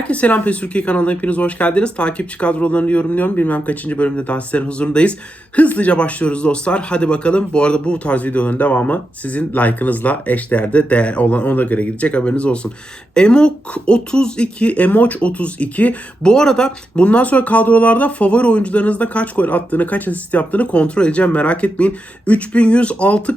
Herkese selam PES Türkiye kanalına hepiniz hoş geldiniz. Takipçi kadrolarını yorumluyorum. Bilmem kaçıncı bölümde daha sizlerin huzurundayız. Hızlıca başlıyoruz dostlar. Hadi bakalım. Bu arada bu tarz videoların devamı sizin like'ınızla eşdeğerde değer olan ona göre gidecek haberiniz olsun. Emok 32, Emoç 32. Bu arada bundan sonra kadrolarda favori oyuncularınızda kaç gol attığını, kaç asist yaptığını kontrol edeceğim. Merak etmeyin. 3106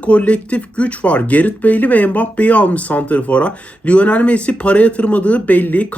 kolektif güç var. Gerrit Bale'i ve Mbappe'yi almış Santrfor'a. Lionel Messi para yatırmadığı belli.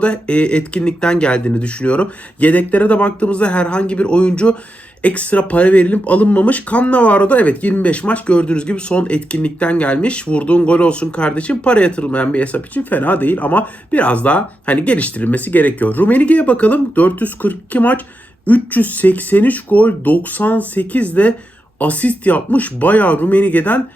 Cannavaro'da e, etkinlikten geldiğini düşünüyorum. Yedeklere de baktığımızda herhangi bir oyuncu ekstra para verilip alınmamış. Cannavaro'da evet 25 maç gördüğünüz gibi son etkinlikten gelmiş. Vurduğun gol olsun kardeşim. Para yatırılmayan bir hesap için fena değil ama biraz daha hani geliştirilmesi gerekiyor. Rumenige'ye bakalım. 442 maç 383 gol 98 de asist yapmış. Bayağı Rumenige'den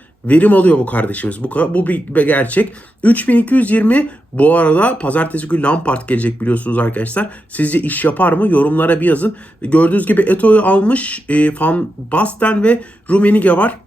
verim alıyor bu kardeşimiz. Bu, bu bir, gerçek. 3220 bu arada pazartesi günü Lampard gelecek biliyorsunuz arkadaşlar. Sizce iş yapar mı? Yorumlara bir yazın. Gördüğünüz gibi Eto'yu almış. E, Van Basten ve Rummenigge var.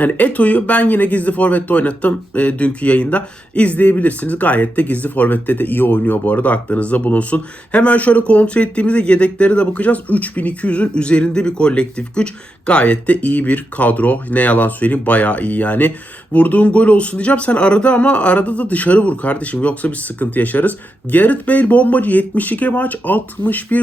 Yani Eto'yu ben yine gizli forvette oynattım e, dünkü yayında. İzleyebilirsiniz. Gayet de gizli forvette de iyi oynuyor bu arada aklınızda bulunsun. Hemen şöyle kontrol ettiğimizde yedekleri de bakacağız. 3200'ün üzerinde bir kolektif güç. Gayet de iyi bir kadro. Ne yalan söyleyeyim bayağı iyi yani. Vurduğun gol olsun diyeceğim. Sen arada ama arada da dışarı vur kardeşim. Yoksa bir sıkıntı yaşarız. Gareth Bale bombacı 72 maç 61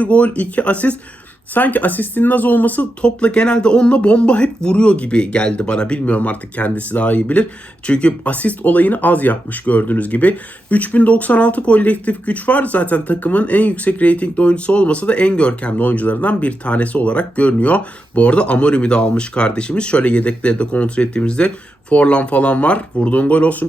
gol 2 asist. Sanki asistinin az olması topla genelde onunla bomba hep vuruyor gibi geldi bana. Bilmiyorum artık kendisi daha iyi bilir. Çünkü asist olayını az yapmış gördüğünüz gibi. 3096 kolektif güç var. Zaten takımın en yüksek reytingli oyuncusu olmasa da en görkemli oyuncularından bir tanesi olarak görünüyor. Bu arada Amorim'i de almış kardeşimiz. Şöyle yedekleri de kontrol ettiğimizde Forlan falan var. Vurduğun gol olsun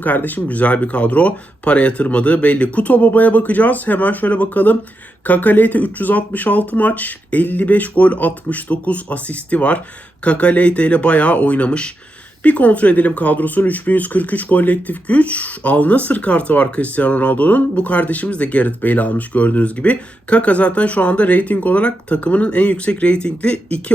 kardeşim. Güzel bir kadro. Para yatırmadığı belli. Kuto Baba'ya bakacağız. Hemen şöyle bakalım. Kakalete 366 maç. 55 gol 69 asisti var. Kakalete ile bayağı oynamış. Bir kontrol edelim kadrosunu. 3143 kolektif güç. Al Nasır kartı var Cristiano Ronaldo'nun. Bu kardeşimiz de Gareth Bale almış gördüğünüz gibi. Kaka zaten şu anda rating olarak takımının en yüksek ratingli iki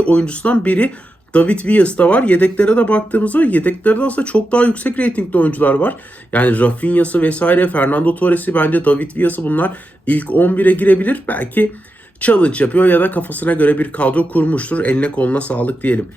oyuncusundan biri. David Villas da var. Yedeklere de baktığımızda yedeklerde aslında çok daha yüksek reytingli oyuncular var. Yani Rafinha'sı vesaire, Fernando Torres'i bence David Villas'ı bunlar ilk 11'e girebilir. Belki challenge yapıyor ya da kafasına göre bir kadro kurmuştur. Eline koluna sağlık diyelim.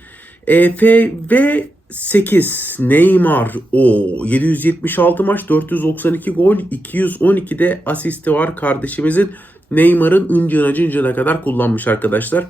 EFV 8 Neymar o 776 maç 492 gol 212 de asisti var kardeşimizin Neymar'ın incına cincına kadar kullanmış arkadaşlar.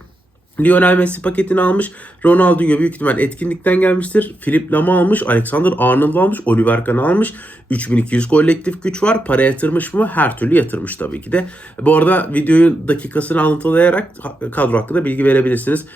Lionel Messi paketini almış. Ronaldinho büyük ihtimal etkinlikten gelmiştir. Philip Lam'ı almış. Alexander Arnold almış. Oliver Kahn'ı almış. 3200 kolektif güç var. Para yatırmış mı? Her türlü yatırmış tabii ki de. Bu arada videoyu dakikasını alıntılayarak kadro hakkında bilgi verebilirsiniz.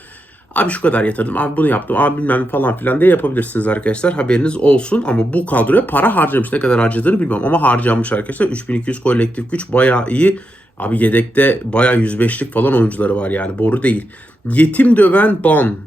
Abi şu kadar yatırdım. Abi bunu yaptım. Abi bilmem falan filan diye yapabilirsiniz arkadaşlar. Haberiniz olsun. Ama bu kadroya para harcamış. Ne kadar harcadığını bilmem ama harcanmış arkadaşlar. 3200 kolektif güç bayağı iyi. Abi yedekte bayağı 105'lik falan oyuncuları var yani. Boru değil. Yetim döven ban.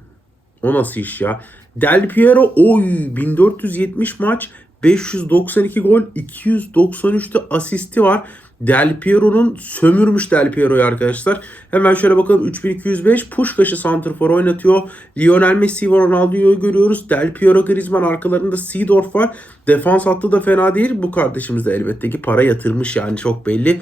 O nasıl iş ya? Del Piero oy 1470 maç 592 gol 293'te asisti var. Del Piero'nun sömürmüş Del Piero'yu arkadaşlar. Hemen şöyle bakalım 3205 Puşkaş'ı Santrfor oynatıyor. Lionel Messi var Ronaldinho'yu görüyoruz. Del Piero Griezmann arkalarında Seedorf var. Defans hattı da fena değil. Bu kardeşimiz de elbette ki para yatırmış yani çok belli.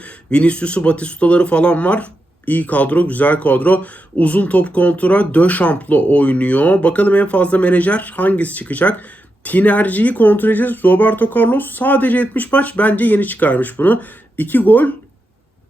Vinicius'u Batista'ları falan var. İyi kadro, güzel kadro. Uzun top kontura Döchamp'la oynuyor. Bakalım en fazla menajer hangisi çıkacak? Tinerci'yi kontrol edeceğiz. Roberto Carlos sadece 70 maç. Bence yeni çıkarmış bunu. 2 gol.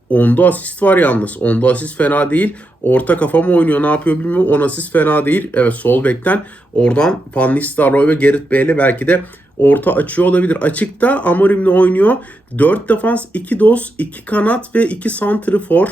Onda asist var yalnız. Onda asist fena değil. Orta kafa mı oynuyor ne yapıyor bilmiyorum. 10 asist fena değil. Evet sol bekten oradan Van Nistelrooy ve Gerrit Bale'e belki de orta açıyor olabilir. Açıkta Amorim'le oynuyor. 4 defans, 2 dos, 2 kanat ve 2 santrifor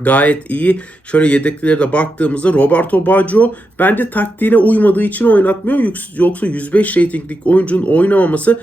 gayet iyi. Şöyle yedeklilere de baktığımızda Roberto Baggio bence taktiğine uymadığı için oynatmıyor. Yoksa 105 reytinglik oyuncunun oynamaması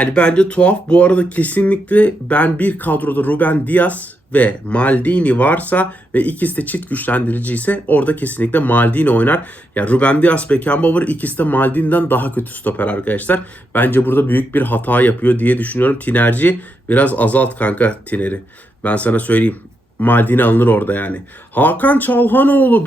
hani bence tuhaf. Bu arada kesinlikle ben bir kadroda Ruben Diaz ve Maldini varsa ve ikisi de çift güçlendirici ise orada kesinlikle Maldini oynar. Ya yani Ruben Diaz, Beckenbauer ikisi de Maldini'den daha kötü stoper arkadaşlar. Bence burada büyük bir hata yapıyor diye düşünüyorum. Tinerci biraz azalt kanka Tiner'i. Ben sana söyleyeyim. Maldini alınır orada yani. Hakan Çalhanoğlu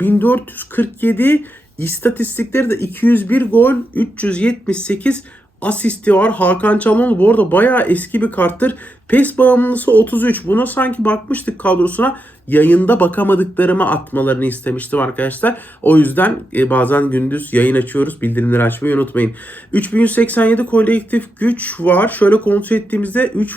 1447 istatistikleri de 201 gol 378 asisti var. Hakan Çalhanoğlu bu arada bayağı eski bir karttır. PES bağımlısı 33. Buna sanki bakmıştık kadrosuna. Yayında bakamadıklarımı atmalarını istemiştim arkadaşlar. O yüzden e, bazen gündüz yayın açıyoruz. Bildirimleri açmayı unutmayın. 3187 kolektif güç var. Şöyle kontrol ettiğimizde 3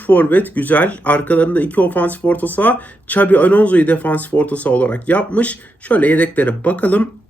forvet güzel. Arkalarında 2 ofansif orta saha. Xabi Alonso'yu defansif orta saha olarak yapmış. Şöyle yedeklere bakalım.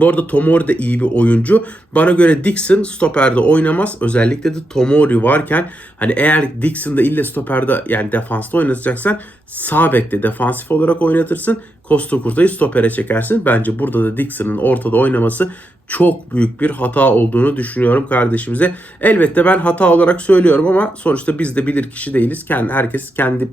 Bu arada Tomori de iyi bir oyuncu. Bana göre Dixon stoperde oynamaz. Özellikle de Tomori varken hani eğer Dixon'da ille stoperde yani defansta oynatacaksan sağ bekte defansif olarak oynatırsın. Costa Curta'yı stopere çekersin. Bence burada da Dixon'ın ortada oynaması çok büyük bir hata olduğunu düşünüyorum kardeşimize. Elbette ben hata olarak söylüyorum ama sonuçta biz de bilir kişi değiliz. Kendi, herkes kendi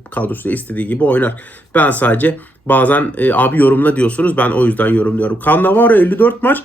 kadrosuyla istediği gibi oynar. Ben sadece bazen e, abi yorumla diyorsunuz. Ben o yüzden yorumluyorum. Cannavaro 54 maç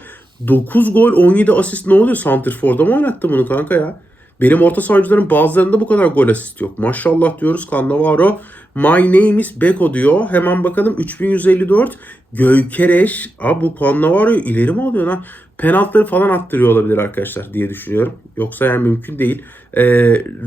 9 gol 17 asist ne oluyor? Santrfor'da mı oynattı bunu kanka ya? Benim orta sahancıların bazılarında bu kadar gol asist yok. Maşallah diyoruz Cannavaro. My name is Beko diyor. Hemen bakalım 3154. Göykereş. Abi bu Cannavaro'yu ileri mi alıyor lan? Penaltıları falan attırıyor olabilir arkadaşlar diye düşünüyorum. Yoksa yani mümkün değil. Ee,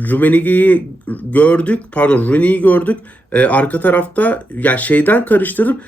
Rummenigge'yi gördük. Pardon Rooney'i gördük. Ee, arka tarafta ya şeyden karıştırdım.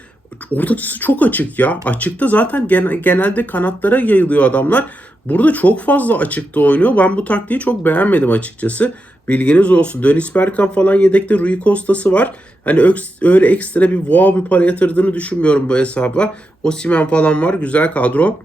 Ortası çok açık ya. Açıkta zaten gen- genelde kanatlara yayılıyor adamlar. Burada çok fazla açıkta oynuyor. Ben bu taktiği çok beğenmedim açıkçası. Bilginiz olsun. Dönis Berkan falan yedekte Rui Costa'sı var. Hani öyle ekstra bir wow bir para yatırdığını düşünmüyorum bu hesaba. Osimhen falan var. Güzel kadro.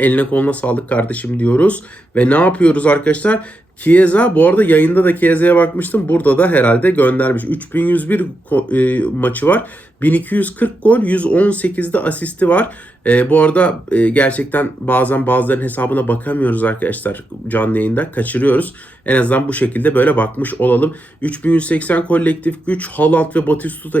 Eline koluna sağlık kardeşim diyoruz. Ve ne yapıyoruz arkadaşlar? Chiesa bu arada yayında da Chiesa'ya bakmıştım. Burada da herhalde göndermiş. 3101 ko- e, maçı var. 1240 gol, 118'de asisti var. E, bu arada e, gerçekten bazen bazılarının hesabına bakamıyoruz arkadaşlar canlı yayında. Kaçırıyoruz. En azından bu şekilde böyle bakmış olalım. 3180 kolektif güç. Haaland ve Batistuta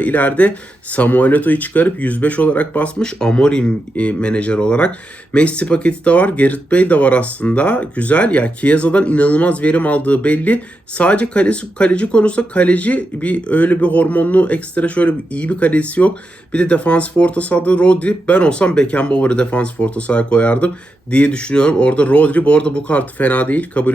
ileride. Samuel Eto'yu çıkarıp 105 olarak basmış. Amorim e, menajer olarak. Messi paketi de var. Gerrit Bey de var aslında. Güzel. Ya Chiesa'dan inanılmaz verim aldığı belli. Sadece kalesi, kaleci konusunda kaleci bir öyle bir hormonlu ekstra şöyle bir, iyi bir kalesi yok. Bir de defansif orta sahada Rodri. Ben olsam Beckenbauer'ı defansif orta sahaya koyardım diye düşünüyorum. Orada Rodri bu arada bu kartı fena değil kabul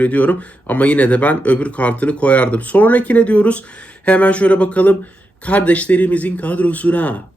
ediyorum. Ama yine de ben öbür kartını koyardım. Sonraki ne diyoruz? Hemen şöyle bakalım. Kardeşlerimizin kadrosuna.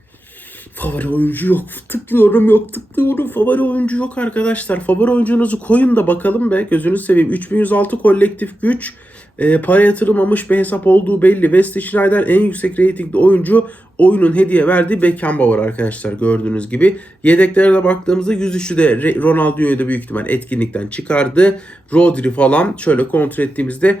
Favori oyuncu yok. Tıklıyorum yok tıklıyorum. Favori oyuncu yok arkadaşlar. Favori oyuncunuzu koyun da bakalım be. Gözünü seveyim. 3106 kolektif güç. E, para yatırılmamış bir hesap olduğu belli. Wesley Schneider en yüksek reytingli oyuncu. Oyunun hediye verdiği Beckenbauer arkadaşlar gördüğünüz gibi. Yedeklere de baktığımızda 103'ü de Ronaldinho'yu da büyük ihtimal etkinlikten çıkardı. Rodri falan şöyle kontrol ettiğimizde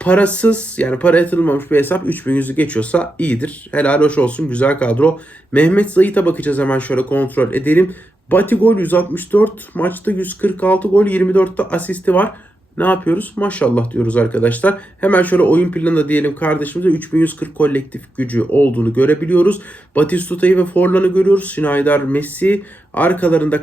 parasız yani para yatırılmamış bir hesap 3100'ü geçiyorsa iyidir. Helal hoş olsun güzel kadro. Mehmet Zayit'e bakacağız hemen şöyle kontrol edelim. Batigol 164 maçta 146 gol 24'te asisti var. Ne yapıyoruz? Maşallah diyoruz arkadaşlar. Hemen şöyle oyun planında diyelim kardeşimize 3140 kolektif gücü olduğunu görebiliyoruz. Batistuta'yı ve Forlan'ı görüyoruz. Schneider, Messi. Arkalarında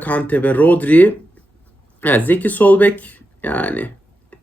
Kante ve Rodri. Yani Zeki Solbek yani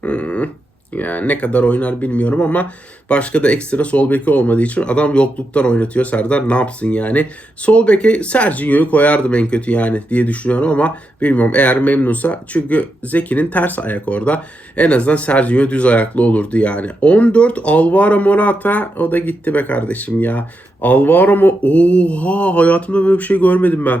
hmm, yani ne kadar oynar bilmiyorum ama başka da ekstra sol beki olmadığı için adam yokluktan oynatıyor Serdar ne yapsın yani. Sol beke Sergio'yu koyardım en kötü yani diye düşünüyorum ama bilmiyorum eğer memnunsa çünkü Zeki'nin ters ayak orada. En azından Sergio düz ayaklı olurdu yani. 14 Alvaro Morata o da gitti be kardeşim ya. Alvaro mu? Oha hayatımda böyle bir şey görmedim ben.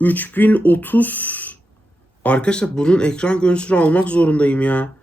3030 Arkadaşlar bunun ekran görüntüsünü almak zorundayım ya.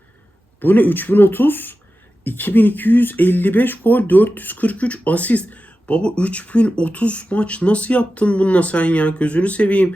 Bu ne 3030? 2255 gol 443 asist. Baba 3030 maç nasıl yaptın bununla sen ya? Gözünü seveyim.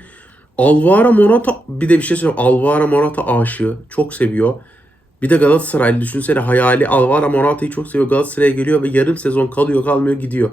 Alvaro Morata bir de bir şey söyleyeyim. Alvaro Morata aşığı. Çok seviyor. Bir de Galatasaraylı düşünsene hayali Alvaro Morata'yı çok seviyor. Galatasaray'a geliyor ve yarım sezon kalıyor kalmıyor gidiyor.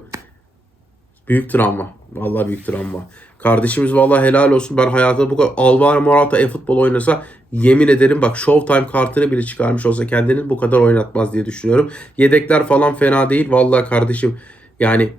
Büyük travma. Vallahi büyük travma. Kardeşimiz vallahi helal olsun. Ben hayatımda bu kadar Alvaro Morata e-futbol oynasa yemin ederim bak Showtime kartını bile çıkarmış olsa kendini bu kadar oynatmaz diye düşünüyorum. Yedekler falan fena değil. Vallahi kardeşim yani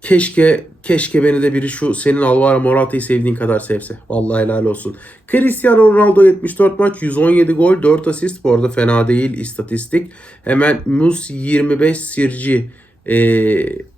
keşke keşke beni de biri şu senin Alvaro Morata'yı sevdiğin kadar sevse. Vallahi helal olsun. Cristiano Ronaldo 74 maç 117 gol 4 asist. Bu arada fena değil istatistik. Hemen Mus 25 Sirci eee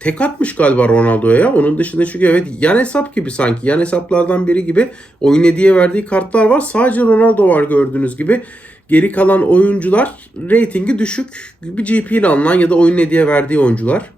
tek atmış galiba Ronaldo'ya ya. Onun dışında çünkü evet yan hesap gibi sanki. Yan hesaplardan biri gibi oyun hediye verdiği kartlar var. Sadece Ronaldo var gördüğünüz gibi. Geri kalan oyuncular reytingi düşük bir GP ile alınan ya da oyun hediye verdiği oyuncular.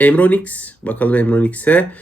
Emronix. Bakalım Emronix'e.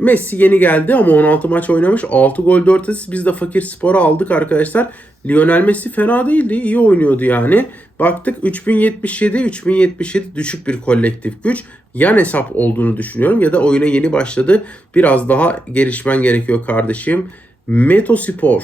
Messi yeni geldi ama 16 maç oynamış. 6 gol 4 asist. Biz de fakir spora aldık arkadaşlar. Lionel Messi fena değildi. iyi oynuyordu yani. Baktık 3077 3077 düşük bir kolektif güç. Yan hesap olduğunu düşünüyorum ya da oyuna yeni başladı. Biraz daha gelişmen gerekiyor kardeşim. Metospor.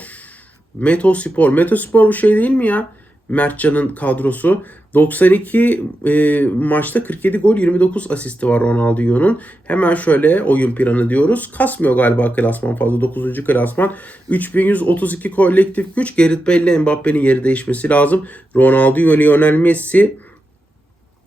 Metospor. Metospor bu şey değil mi ya? Mertcan'ın kadrosu. 92 e, maçta 47 gol 29 asisti var Ronaldinho'nun. Hemen şöyle oyun planı diyoruz. Kasmıyor galiba klasman fazla 9. klasman. 3132 kolektif güç. Gerrit Bale ile Mbappe'nin yeri değişmesi lazım. Ronaldinho, Lionel Messi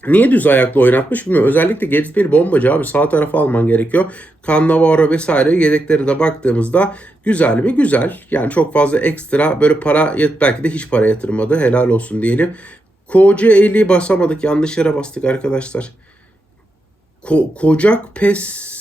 Niye düz ayaklı oynatmış bilmiyorum. Özellikle Gerrit Bale bombacı abi. Sağ tarafa alman gerekiyor. Cannavaro vesaire yedekleri de baktığımızda güzel mi? Güzel. Yani çok fazla ekstra böyle para belki de hiç para yatırmadı. Helal olsun diyelim. Koca 50'yi basamadık. Yanlış yere bastık arkadaşlar. Ko Kocak Pes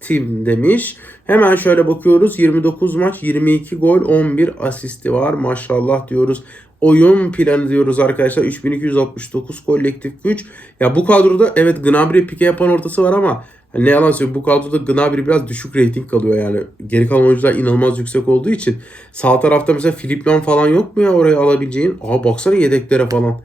Team demiş. Hemen şöyle bakıyoruz. 29 maç, 22 gol, 11 asisti var. Maşallah diyoruz. Oyun planı diyoruz arkadaşlar. 3269 kolektif güç. Ya bu kadroda evet Gnabry pike yapan ortası var ama ne yalan söyleyeyim bu kadroda Gnabry biraz düşük reyting kalıyor yani. Geri kalan oyuncular inanılmaz yüksek olduğu için. Sağ tarafta mesela Filip Lam falan yok mu ya oraya alabileceğin? Aa baksana yedeklere falan.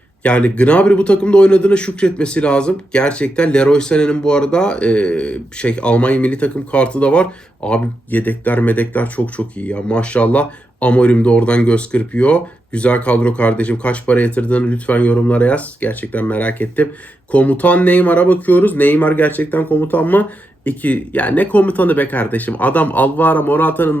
Yani Gnabry bu takımda oynadığına şükretmesi lazım. Gerçekten Leroy Sané'nin bu arada e, şey Almanya milli takım kartı da var. Abi yedekler medekler çok çok iyi ya maşallah. Amorim de oradan göz kırpıyor. Güzel kadro kardeşim. Kaç para yatırdığını lütfen yorumlara yaz. Gerçekten merak ettim. Komutan Neymar'a bakıyoruz. Neymar gerçekten komutan mı? İki, yani ne komutanı be kardeşim. Adam Alvaro Morata'nın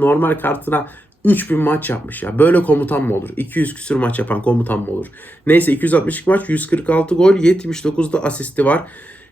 normal kartına 3000 maç yapmış ya. Böyle komutan mı olur? 200 küsür maç yapan komutan mı olur? Neyse 262 maç 146 gol 79'da asisti var.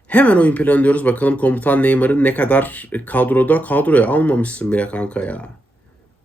Hemen oyun planı diyoruz. Bakalım komutan Neymar'ın ne kadar kadroda kadroya almamışsın bile kanka ya.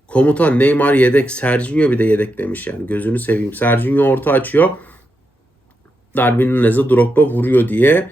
Komutan Neymar yedek. Serginho bir de yedek demiş yani. Gözünü seveyim. Serginho orta açıyor. Darwin Nunez'e Drogba vuruyor diye.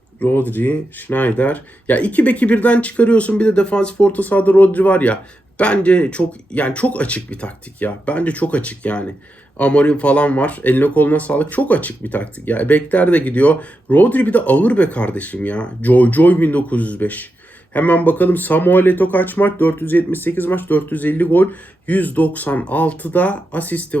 Rodri, Schneider. Ya iki beki birden çıkarıyorsun. Bir de defansif orta sahada Rodri var ya. Bence çok yani çok açık bir taktik ya. Bence çok açık yani. Amorim falan var. Eline koluna sağlık. Çok açık bir taktik ya. Bekler de gidiyor. Rodri bir de ağır be kardeşim ya. Joy Joy 1905. Hemen bakalım Samuel Eto'o kaç maç? 478 maç, 450 gol, 196'da asisti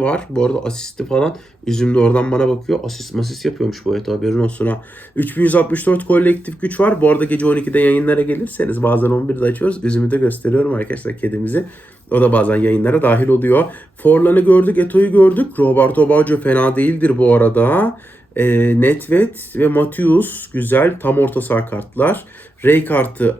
var. Bu arada asisti falan. Üzüm de oradan bana bakıyor. Asist masist yapıyormuş bu Eto'o haberin olsun ha. 3164 kolektif güç var. Bu arada gece 12'de yayınlara gelirseniz bazen 11'de açıyoruz. Üzümü de gösteriyorum arkadaşlar kedimizi. O da bazen yayınlara dahil oluyor. Forlan'ı gördük, Eto'yu gördük. Roberto Baggio fena değildir bu arada. E, Netvet ve Matius güzel tam orta saha kartlar. Ray kartı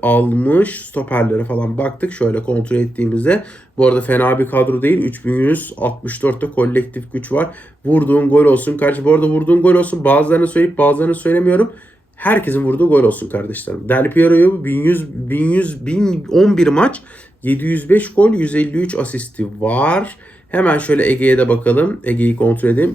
almış. Stoperlere falan baktık. Şöyle kontrol ettiğimizde. Bu arada fena bir kadro değil. 3164'te kolektif güç var. Vurduğun gol olsun. Karşı bu arada vurduğun gol olsun. Bazılarını söyleyip bazılarını söylemiyorum. Herkesin vurduğu gol olsun kardeşlerim. Del Piero'yu 1100, 1100, 1011 maç 705 gol 153 asisti var. Hemen şöyle Ege'ye de bakalım. Ege'yi kontrol edelim.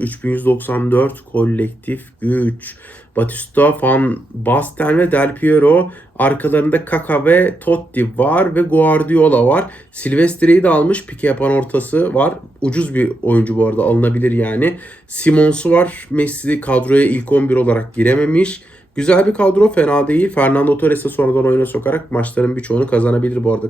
3194 kolektif güç. Batista, Van Basten ve Del Piero. Arkalarında Kaka ve Totti var ve Guardiola var. Silvestri'yi de almış. Pike yapan ortası var. Ucuz bir oyuncu bu arada alınabilir yani. Simons'u var. Messi kadroya ilk 11 olarak girememiş. Güzel bir kadro fena değil. Fernando Torres'i sonradan oyuna sokarak maçların birçoğunu kazanabilir bu arada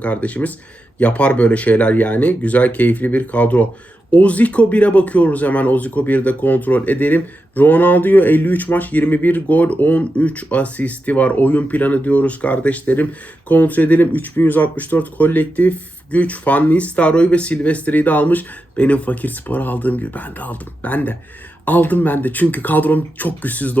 kardeşimiz. Yapar böyle şeyler yani. Güzel keyifli bir kadro. Oziko 1'e bakıyoruz hemen. Oziko 1'de kontrol edelim. Ronaldinho 53 maç 21 gol 13 asisti var. Oyun planı diyoruz kardeşlerim. Kontrol edelim. 3164 kolektif güç. Van Nistelrooy ve Silvestri'yi de almış. Benim fakir spor aldığım gibi ben de aldım. Ben de. Aldım ben de çünkü kadrom çok güçsüzdü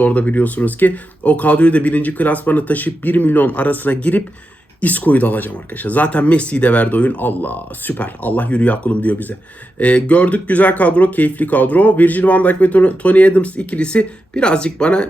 orada biliyorsunuz ki. O kadroyu da birinci klasmana taşıyıp 1 milyon arasına girip Isco'yu da alacağım arkadaşlar. Zaten Messi'yi de verdi oyun. Allah süper. Allah yürü yakulum diyor bize. Ee, gördük güzel kadro, keyifli kadro. Virgil van Dijk ve Tony Adams ikilisi birazcık bana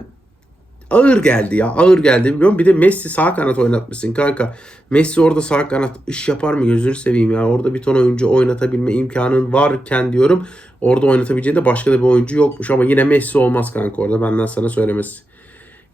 ağır geldi ya. Ağır geldi biliyorum. Bir de Messi sağ kanat oynatmışsın kanka. Messi orada sağ kanat iş yapar mı gözünü seveyim ya. Orada bir ton oyuncu oynatabilme imkanın varken diyorum. Orada oynatabileceğinde başka da bir oyuncu yokmuş ama yine Messi olmaz kanka orada benden sana söylemesi.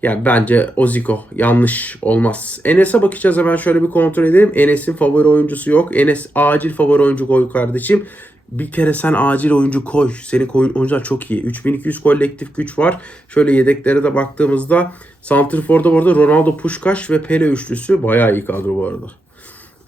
Yani bence Oziko yanlış olmaz. Enes'e bakacağız hemen şöyle bir kontrol edelim. Enes'in favori oyuncusu yok. Enes acil favori oyuncu koy kardeşim. Bir kere sen acil oyuncu koy. Senin oyuncular çok iyi. 3200 kolektif güç var. Şöyle yedeklere de baktığımızda Santrfor'da bu arada Ronaldo Puşkaş ve Pele üçlüsü bayağı iyi kadro bu arada.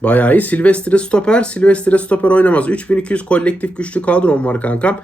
Bayağı iyi. Silvestre stoper. Silvestre stoper oynamaz. 3200 kolektif güçlü kadrom var kankam.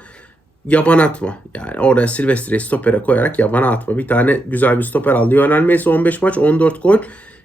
Yaban atma. Yani oraya Silvestre'yi stopere koyarak yabana atma. Bir tane güzel bir stoper al. Lionel Messi 15 maç 14 gol.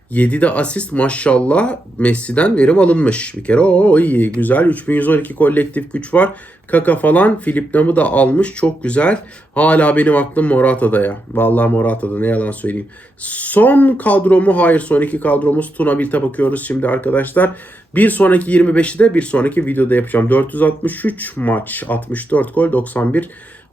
7 de asist maşallah Messi'den verim alınmış. Bir kere o iyi güzel. 3112 kolektif güç var. Kaka falan Filip Lam'ı da almış. Çok güzel. Hala benim aklım Morata'da ya. Vallahi Morata'da ne yalan söyleyeyim. Son kadromu hayır son iki kadromuz Tuna Bilt'e bakıyoruz şimdi arkadaşlar. Bir sonraki 25'i de bir sonraki videoda yapacağım. 463 maç 64 gol 91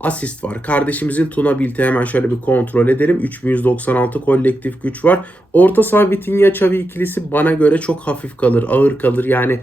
asist var. Kardeşimizin Tuna Bilt'i hemen şöyle bir kontrol edelim. 3196 kolektif güç var. Orta saha Vitinha Xavi ikilisi bana göre çok hafif kalır, ağır kalır. Yani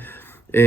e,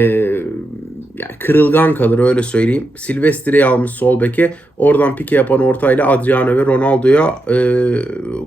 yani kırılgan kalır öyle söyleyeyim. Silvestre'yi almış sol beke. Oradan pike yapan ortayla Adriano ve Ronaldo'ya e,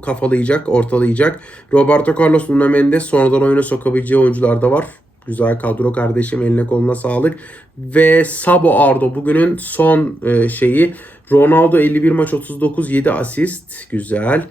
kafalayacak, ortalayacak. Roberto Carlos Nuno Mendes sonradan oyuna sokabileceği oyuncular da var. Güzel kadro kardeşim eline koluna sağlık. Ve Sabo Ardo bugünün son e, şeyi. Ronaldo 51 maç 39 7 asist. Güzel.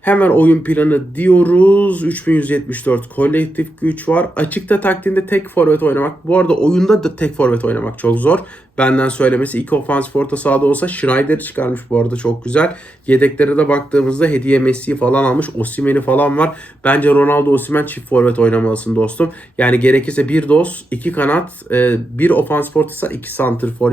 Hemen oyun planı diyoruz. 3174 kolektif güç var. Açıkta taktiğinde tek forvet oynamak. Bu arada oyunda da tek forvet oynamak çok zor. Benden söylemesi iki ofansif orta sahada olsa Schneider'i çıkarmış bu arada çok güzel. Yedeklere de baktığımızda hediye Messi'yi falan almış. Osimhen'i falan var. Bence Ronaldo Osimhen çift forvet oynamalısın dostum. Yani gerekirse bir dos, iki kanat, e, bir ofansif ortasa iki santrfor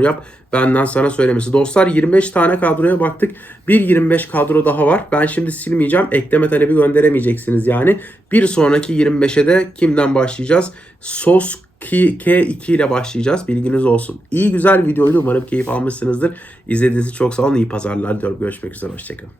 yap. Benden sana söylemesi. Dostlar 25 tane kadroya baktık. Bir 25 kadro daha var. Ben şimdi silmeyeceğim. Ekleme talebi gönderemeyeceksiniz yani. Bir sonraki 25'e de kimden başlayacağız? Sos K2 ile başlayacağız. Bilginiz olsun. İyi güzel videoydu. Umarım keyif almışsınızdır. İzlediğiniz için çok sağ olun. İyi pazarlar diliyorum. Görüşmek üzere. Hoşçakalın.